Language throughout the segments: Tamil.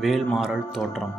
வேல்மாறல் தோற்றம்.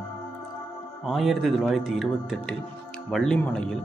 ஆயிரத்தி தொள்ளாயிரத்தி இருபத்தெட்டில் வள்ளிமலையில்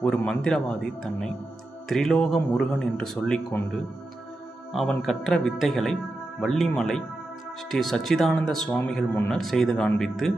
ஒரு மந்திரவாதி தன்னை திரிலோக முருகன் என்று சொல்லிக்கொண்டு அவன் கற்ற வித்தைகளை வள்ளிமலை ஸ்ரீ சச்சிதானந்த சுவாமிகள் முன்னர் செய்து காண்பித்து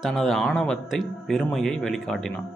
தனது ஆணவத்தை பெருமையை வெளிக்காட்டினான்.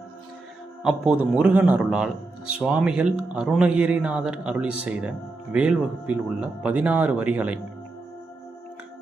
அப்போது முருகன் அருளால் சுவாமிகள் அருணகிரிநாதர் அருளி செய்த வேல் வகுப்பில் உள்ள பதினாறு வரிகளை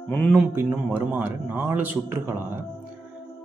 முன்னும் பின்னும் வருமாறு நாலு சுற்றுகளாக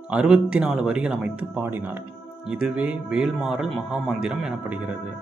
அறுபத்தி நாலு வரிகள் அமைத்து பாடினார். இதுவே வேல்மாறல் மகாமந்திரம் எனப்படுகிறது.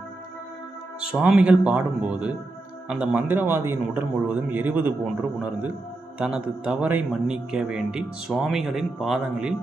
சுவாமிகள் பாடும்போது அந்த மந்திரவாதியின் உடல் முழுவதும் எரிவது போன்று உணர்ந்து தனது தவறை மன்னிக்க வேண்டி சுவாமிகளின் பாதங்களில்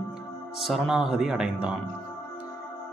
சரணாகதி அடைந்தான்.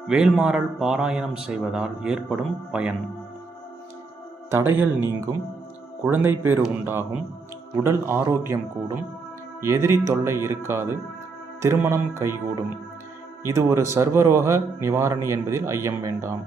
வேல்மாறல் பாராயணம் செய்வதால் ஏற்படும் பயன். தடைகள் நீங்கும் குழந்தை பேறு உண்டாகும் உடல் ஆரோக்கியம் கூடும் எதிரி தொல்லை இருக்காது திருமணம் கைகூடும். இது ஒரு சர்வரோக நிவாரணி என்பதில் ஐயம் வேண்டாம்.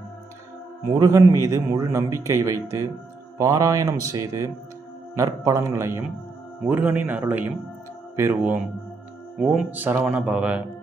முருகன் மீது முழு நம்பிக்கை வைத்து பாராயணம் செய்து நற்பலன்களையும் முருகனின் அருளையும் பெறுவோம். ஓம் சரவண பவ.